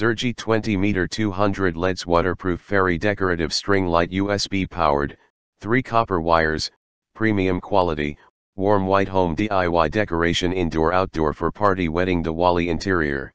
XERGY 20 meter 200 LEDs waterproof fairy decorative string light USB powered, 3 copper wires, premium quality, warm white home DIY decoration indoor outdoor for party wedding Diwali interior.